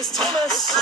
It's Thomas.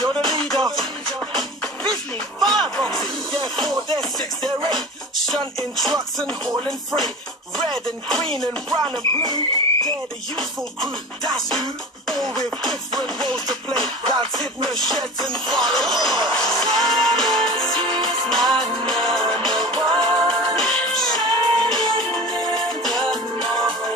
You're the leader. Disney, fireboxes, they're four, they're six, they're eight. Shunting trucks and hauling freight. Red and green and brown and blue. They're the useful crew, that's who. All with different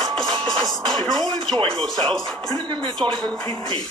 If you're all enjoying yourselves, can you give me a jolly good pee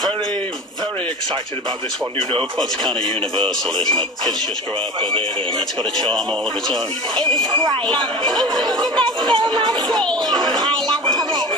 Very, very excited about this one, you know. Well, it's kind of universal, isn't it? Kids just grow up with it, and it's got a charm all of its own. It was great. It was the best film I've seen. I love Thomas.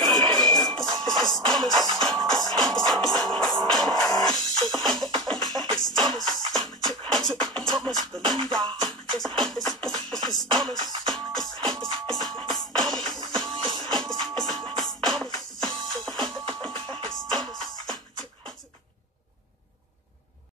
it's Thomas. It's Thomas. Thomas the leader.